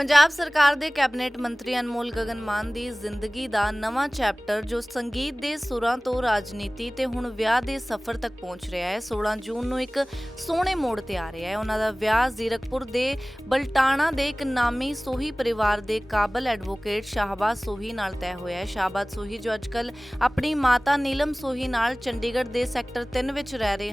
ਪੰਜਾਬ ਸਰਕਾਰ ਦੇ ਕੈਬਨਿਟ ਮੰਤਰੀ ਅਨਮੋਲ ਗਗਨ ਮਾਨ ਦੀ ਜ਼ਿੰਦਗੀ ਦਾ ਨਵਾਂ ਚੈਪਟਰ, ਜੋ ਸੰਗੀਤ ਦੇ ਸੁਰਾਂ ਤੋਂ ਰਾਜਨੀਤੀ ਤੇ ਹੁਣ ਵਿਆਹ ਦੇ ਸਫ਼ਰ ਤੱਕ ਪਹੁੰਚ ਰਿਹਾ ਹੈ 16 ਜੂਨ ਨੂੰ ਇੱਕ ਸੋਹਣੇ ਮੋੜ ਤੇ ਆ ਰਿਹਾ ਹੈ। ਉਹਨਾਂ ਦਾ ਵਿਆਹ ਜ਼ੀਰਕਪੁਰ ਦੇ ਬਲਟਾਣਾ ਦੇ ਇੱਕ ਨਾਮੀ ਸੋਹੀ ਪਰਿਵਾਰ ਦੇ ਕਾਬਲ ਐਡਵੋਕੇਟ ਸ਼ਾਹਬਾਜ਼ ਸੋਹੀ ਨਾਲ ਤੈਅ ਹੋਇਆ ਹੈ। ਸ਼ਾਹਬਾਜ਼ ਸੋਹੀ ਜੋ ਅੱਜਕੱਲ ਆਪਣੀ ਮਾਤਾ ਨੀਲਮ ਸੋਹੀ ਨਾਲ ਚੰਡੀਗੜ੍ਹ ਦੇ ਸੈਕਟਰ 3 ਵਿੱਚ ਰਹਿ ਰਹੇ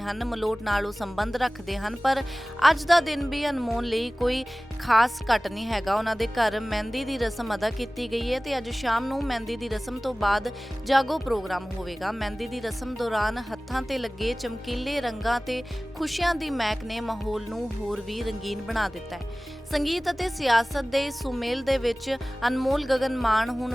ਹਨ, ਮਲੋਟ ਨਾਲ ਉਹ ਸੰਬੰਧ ਰੱਖਦੇ ਹਨ, ਪਰ ਅੱਜ ਦਾ ਦਿਨ ਵੀ ਅਨਮੋਲ ਲਈ ਕੋਈ ਖਾਸ ਘਟ ਨਹੀਂ ਹੈਗਾ। ਉਹਨਾਂ ਦੇ ਘਰ ਮਹਿੰਦੀ ਦੀ ਰਸਮ ਅਦਾ ਕੀਤੀ ਗਈ ਹੈ ਤੇ ਅੱਜ ਸ਼ਾਮ ਨੂੰ ਮਹਿੰਦੀ ਦੀ ਰਸਮ ਤੋਂ ਬਾਅਦ ਜਾਗੋ ਪ੍ਰੋਗਰਾਮ ਹੋਵੇਗਾ। ਮਹਿੰਦੀ ਦੀ ਰਸਮ ਦੌਰਾਨ ਹੱਥਾਂ ਤੇ ਲੱਗੇ ਚਮਕੀਲੇ ਰੰਗਾਂ ਤੇ ਖੁਸ਼ੀਆਂ ਦੀ ਮਹਿਕ ਨੇ ਮਾਹੌਲ ਨੂੰ ਹੋਰ ਵੀ ਰੰਗੀਨ ਬਣਾ ਦਿੱਤਾ ਹੈ। ਸੰਗੀਤ ਅਤੇ ਸਿਆਸਤ ਦੇ ਸੁਮੇਲ ਦੇ ਵਿੱਚ ਅਨਮੋਲ ਗਗਨ ਮਾਨ ਹੁਣ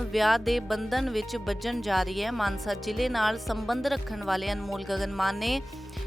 ਵਿਆਹ ਦੇ ਬੰਧਨ ਵਿੱਚ ਵੱਜਣ ਜਾ ਰਹੀ ਹੈ। ਮਾਨਸਾ ਜ਼ਿਲ੍ਹੇ ਨਾਲ ਸੰਬੰਧ ਰੱਖਣ ਵਾਲੇ ਅਨਮੋਲ ਗਗਨ ਮਾਨ ਨੇ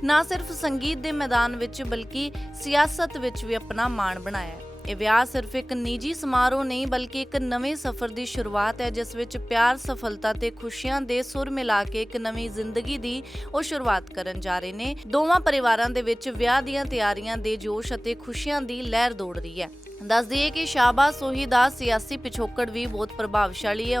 ਨਾ ਸਿਰਫ ਸੰਗੀਤ ਦੇ ਮੈਦਾਨ ਵਿੱਚ ਬਲਕਿ ਸਿਆਸਤ ਵਿੱਚ ਵੀ ਆਪਣਾ ਮਾਣ ਬਣਾਇਆ ਹੈ। ਇਹ ਵਿਆਹ ਸਿਰਫ ਇੱਕ ਨਿੱਜੀ ਸਮਾਰੋਹ ਨਹੀਂ, ਬਲਕਿ ਇੱਕ ਨਵੇਂ ਸਫ਼ਰ ਦੀ ਸ਼ੁਰੂਆਤ ਹੈ, ਜਿਸ ਵਿੱਚ ਪਿਆਰ, ਸਫਲਤਾ ਤੇ ਖੁਸ਼ੀਆਂ ਦੇ ਸੁਰ ਮਿਲਾ ਕੇ ਇੱਕ ਨਵੀਂ ਜ਼ਿੰਦਗੀ ਦੀ ਉਹ ਸ਼ੁਰੂਆਤ ਕਰਨ ਜਾ ਰਹੇ ਨੇ। ਦੋਵਾਂ ਪਰਿਵਾਰਾਂ ਦੇ ਵਿੱਚ ਵਿਆਹ ਦੀਆਂ ਤਿਆਰੀਆਂ ਦੇ ਜੋਸ਼ ਅਤੇ ਖੁਸ਼ੀਆਂ ਦੀ ਲਹਿਰ ਦੌੜ ਰਹੀ ਹੈ। ਦੱਸ ਦਈਏ ਕਿ ਸ਼ਾਹਬਾਜ਼ ਸੋਹੀ ਦਾ ਸਿਆਸੀ ਪਿਛੋਕੜ ਵੀ ਬਹੁਤ ਪ੍ਰਭਾਵਸ਼ਾਲੀ ਹੈ।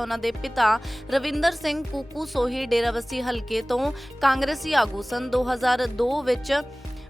ਉਹਨਾਂ ਦੇ ਪਿਤਾ ਰਵਿੰਦਰ ਸਿੰਘ ਕੂਕੂ ਸੋਹੀ ਡੇਰਾਵਸੀ ਹਲਕੇ ਤੋਂ ਕਾਂਗਰਸੀ ਆਗੂ ਸਨ। 2002 ਵਿੱਚ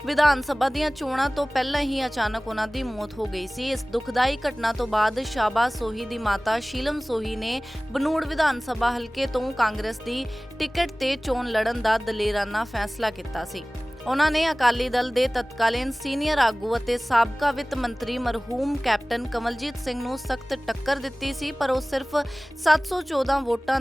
ਵਿਧਾਨ ਸਭਾ ਦੀਆਂ ਚੋਣਾਂ ਤੋਂ ਪਹਿਲਾਂ ਹੀ ਅਚਾਨਕ ਉਹਨਾਂ ਦੀ ਮੌਤ ਹੋ ਗਈ ਸੀ। ਇਸ ਦੁਖਦਾਈ ਘਟਨਾ ਤੋਂ ਬਾਅਦ ਸ਼ਾਬਾ ਸੋਹੀ ਦੀ ਮਾਤਾ ਸ਼ੀਲਮ ਸੋਹੀ ਨੇ ਬਨੂੜ ਵਿਧਾਨ ਸਭਾ ਹਲਕੇ ਤੋਂ ਕਾਂਗਰਸ ਦੀ ਟਿਕਟ ਤੇ ਚੋਣ ਲੜਨ ਦਾ ਦਲੇਰਾਨਾ ਫੈਸਲਾ ਕੀਤਾ ਸੀ। ਉਹਨਾਂ ਨੇ ਅਕਾਲੀ ਦਲ ਦੇ ਤਤਕਾਲੀਨ ਸੀਨੀਅਰ ਆਗੂ ਅਤੇ ਸਾਬਕਾ ਵਿੱਤ ਮੰਤਰੀ ਮਰਹੂਮ ਕੈਪਟਨ ਕਮਲਜੀਤ ਸਿੰਘ ਨੂੰ ਸਖਤ ਟੱਕਰ ਦਿੱਤੀ ਸੀ, ਪਰ ਉਹ ਸਿਰਫ 714 ਵੋਟਾਂ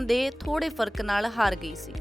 ਦੇ ਥੋੜੇ ਫ਼ਰਕ ਨਾਲ ਹਾਰ ਗਈ ਸੀ।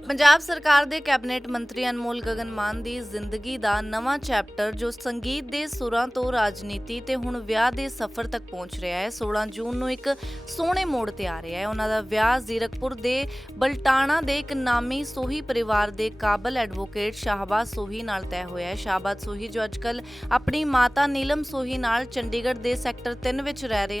ਪੰਜਾਬ ਸਰਕਾਰ ਦੇ ਕੈਬਨਿਟ ਮੰਤਰੀ ਅਨਮੋਲ ਗਗਨ ਮਾਨ ਦੀ ਜ਼ਿੰਦਗੀ ਦਾ ਨਵਾਂ ਚੈਪਟਰ, ਜੋ ਸੰਗੀਤ ਦੇ ਸੁਰਾਂ ਤੋਂ ਰਾਜਨੀਤੀ ਤੇ ਹੁਣ ਵਿਆਹ ਦੇ ਸਫ਼ਰ ਤੱਕ ਪਹੁੰਚ ਰਿਹਾ ਹੈ 16 ਜੂਨ ਨੂੰ ਇੱਕ ਸੋਹਣੇ ਮੋੜ ਤੇ ਆ ਰਿਹਾ ਹੈ। ਉਹਨਾਂ ਦਾ ਵਿਆਹ ਜ਼ੀਰਕਪੁਰ ਦੇ ਬਲਟਾਣਾ ਦੇ ਇੱਕ ਨਾਮੀ ਸੋਹੀ ਪਰਿਵਾਰ ਦੇ ਕਾਬਲ ਐਡਵੋਕੇਟ ਸ਼ਾਹਬਾਜ਼ ਸੋਹੀ ਨਾਲ ਤੈਅ ਹੋਇਆ ਹੈ। ਸ਼ਾਹਬਾਜ਼ ਸੋਹੀ ਜੋ ਅੱਜਕੱਲ ਆਪਣੀ ਮਾਤਾ ਨੀਲਮ ਸੋਹੀ ਨਾਲ ਚੰਡੀਗੜ੍ਹ ਦੇ ਸੈਕਟਰ 3 ਵਿੱਚ ਰਹਿ ਰਹੇ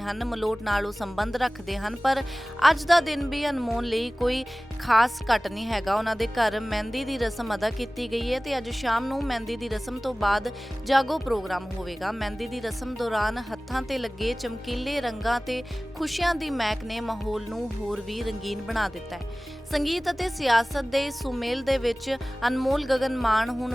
ਹਨ, ਮਲੋਟ ਨਾਲ ਉਹ ਸੰਬੰਧ ਰੱਖਦੇ ਹਨ, ਪਰ ਅੱਜ ਦਾ ਦਿਨ ਵੀ ਅਨਮੋਲ ਲਈ ਕੋਈ ਖਾਸ ਘਟ ਨਹੀਂ ਹੈਗਾ। ਉਹਨਾਂ ਦੇ ਘਰ ਮਹਿੰਦੀ ਦੀ ਰਸਮ ਅਦਾ ਕੀਤੀ ਗਈ ਹੈ ਤੇ ਅੱਜ ਸ਼ਾਮ ਨੂੰ ਮਹਿੰਦੀ ਦੀ ਰਸਮ ਤੋਂ ਬਾਅਦ ਜਾਗੋ ਪ੍ਰੋਗਰਾਮ ਹੋਵੇਗਾ। ਮਹਿੰਦੀ ਦੀ ਰਸਮ ਦੌਰਾਨ ਹੱਥਾਂ ਤੇ ਲੱਗੇ ਚਮਕੀਲੇ ਰੰਗਾਂ ਤੇ ਖੁਸ਼ੀਆਂ ਦੀ ਮਹਿਕ ਨੇ ਮਾਹੌਲ ਨੂੰ ਹੋਰ ਵੀ ਰੰਗੀਨ ਬਣਾ ਦਿੱਤਾ ਹੈ। ਸੰਗੀਤ ਅਤੇ ਸਿਆਸਤ ਦੇ ਸੁਮੇਲ ਦੇ ਵਿੱਚ ਅਨਮੋਲ ਗਗਨ ਮਾਨ ਹੁਣ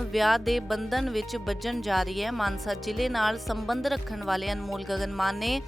ਵਿਆਹ ਦੇ ਬੰਧਨ ਵਿੱਚ ਵੱਜਣ ਜਾ ਰਹੀ ਹੈ। ਮਾਨਸਾ ਜ਼ਿਲ੍ਹੇ ਨਾਲ ਸੰਬੰਧ ਰੱਖਣ ਵਾਲੇ ਅਨਮੋਲ ਗਗਨ ਮਾਨ ਨੇ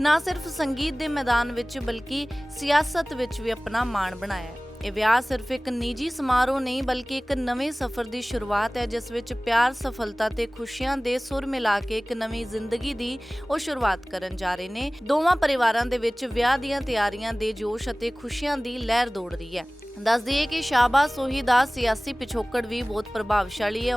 ਨਾ ਸਿਰਫ ਸੰਗੀਤ ਦੇ ਮੈਦਾਨ ਵਿੱਚ ਬਲਕਿ ਸਿਆਸਤ ਵਿੱਚ ਵੀ ਆਪਣਾ ਮਾਣ ਬਣਾਇਆ ਇਹ ਵਿਆਹ ਸਿਰਫ ਇੱਕ ਨਿੱਜੀ ਸਮਾਰੋਹ ਨਹੀਂ, ਬਲਕਿ ਇੱਕ ਨਵੇਂ ਸਫ਼ਰ ਦੀ ਸ਼ੁਰੂਆਤ ਹੈ, ਜਿਸ ਵਿੱਚ ਪਿਆਰ, ਸਫਲਤਾ ਤੇ ਖੁਸ਼ੀਆਂ ਦੇ ਸੁਰ ਮਿਲਾ ਕੇ ਇੱਕ ਨਵੀਂ ਜ਼ਿੰਦਗੀ ਦੀ ਉਹ ਸ਼ੁਰੂਆਤ ਕਰਨ ਜਾ ਰਹੇ ਨੇ। ਦੋਵਾਂ ਪਰਿਵਾਰਾਂ ਦੇ ਵਿੱਚ ਵਿਆਹ ਦੀਆਂ ਤਿਆਰੀਆਂ ਦੇ ਜੋਸ਼ ਅਤੇ ਖੁਸ਼ੀਆਂ ਦੀ ਲਹਿਰ ਦੌੜ ਰਹੀ ਹੈ। ਦੱਸ ਦਈਏ ਕਿ ਸ਼ਾਹਬਾਜ਼ ਸੋਹੀ ਦਾ ਸਿਆਸੀ ਪਿਛੋਕੜ ਵੀ ਬਹੁਤ ਪ੍ਰਭਾਵਸ਼ਾਲੀ ਹੈ।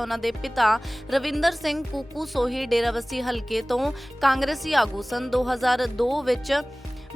ਉਹਨਾਂ ਦੇ ਪਿਤਾ ਰਵਿੰਦਰ ਸਿੰਘ ਕੂਕੂ ਸੋਹੀ ਡੇਰਾਬੱਸੀ ਹਲਕੇ ਤੋਂ ਕਾਂਗਰਸੀ ਆਗੂ ਸਨ। 2002 ਵਿੱਚ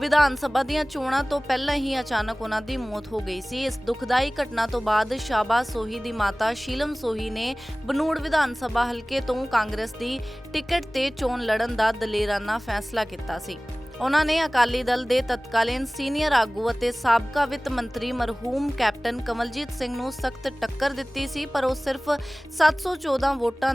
ਵਿਧਾਨ ਸਭਾ ਦੀਆਂ ਚੋਣਾਂ ਤੋਂ ਪਹਿਲਾਂ ਹੀ ਅਚਾਨਕ ਉਹਨਾਂ ਦੀ ਮੌਤ ਹੋ ਗਈ ਸੀ। ਇਸ ਦੁਖਦਾਈ ਘਟਨਾ ਤੋਂ ਬਾਅਦ ਸ਼ਾਬਾ ਸੋਹੀ ਦੀ ਮਾਤਾ ਸ਼ੀਲਮ ਸੋਹੀ ਨੇ ਬਨੂੜ ਵਿਧਾਨ ਸਭਾ ਹਲਕੇ ਤੋਂ ਕਾਂਗਰਸ ਦੀ ਟਿਕਟ ਤੇ ਚੋਣ ਲੜਨ ਦਾ ਦਲੇਰਾਨਾ ਫੈਸਲਾ ਕੀਤਾ ਸੀ। ਉਹਨਾਂ ਨੇ ਅਕਾਲੀ ਦਲ ਦੇ ਤਤਕਾਲੀਨ ਸੀਨੀਅਰ ਆਗੂ ਅਤੇ ਸਾਬਕਾ ਵਿੱਤ ਮੰਤਰੀ ਮਰਹੂਮ ਕੈਪਟਨ ਕਮਲਜੀਤ ਸਿੰਘ ਨੂੰ ਸਖਤ ਟੱਕਰ ਦਿੱਤੀ ਸੀ, ਪਰ ਉਹ ਸਿਰਫ 714 ਵੋਟਾਂ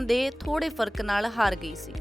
ਦੇ ਥੋੜੇ ਫ਼ਰਕ ਨਾਲ ਹਾਰ ਗਈ ਸੀ।